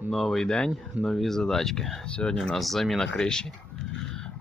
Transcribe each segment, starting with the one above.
Новий день, нові задачки. Сьогодні у нас заміна криші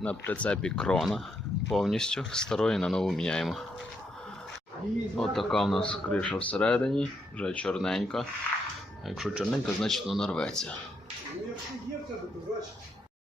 на прицепі крона повністю. Старої на нову міняємо. Ось така у нас криша всередині, вже чорненька. Якщо чорненька, значить вона рветься.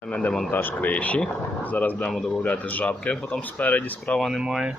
Це демонтаж криші. Зараз будемо додати жабки, бо там спереді справа немає.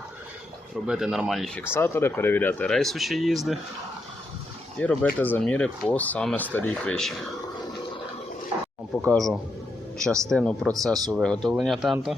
Робити нормальні фіксатори, перевіряти рейсучі їзди і робити заміри по саме старій криші. Вам покажу частину процесу виготовлення тента.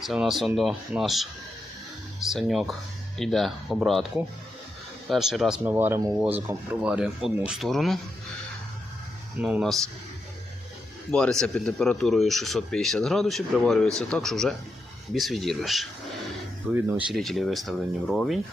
Це у нас ондо, наш саньок йде обратку. Перший раз ми варимо возиком, проварюємо одну сторону. Ну, у нас вариться під температурою 650 градусів, приварюється так, що вже біс відірвеш. Відповідно, усилителі виставлені вровень.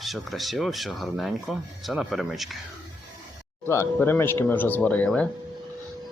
Все красиво, все гарненько. Це на перемички. Так, перемички ми вже зварили.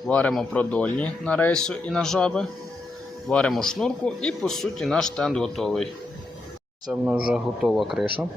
Варимо продольні на рейсу і на жаби. Варимо шнурку і по суті наш тент готовий. Це в нас вже готова криша.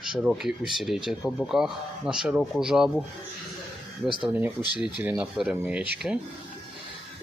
Широкий усилитель по боках на широку жабу. Виставлені усилителі на перемички.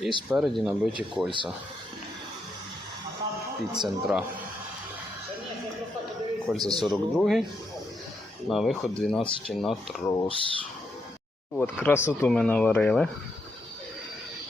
І спереді набиті кольця під центра. Кольця 42 на виход 12 на трос. От красоту ми наварили.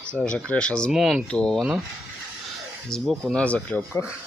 Це вже криша змонтована. Збоку на закльопках.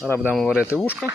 Зараз будемо варити вушка.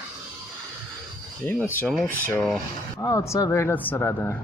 І на цьому все. А оце вигляд зсередини.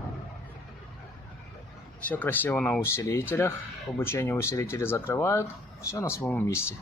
Все красиво на усилителях. Обучення усилителі закривають. Все на своєму місці.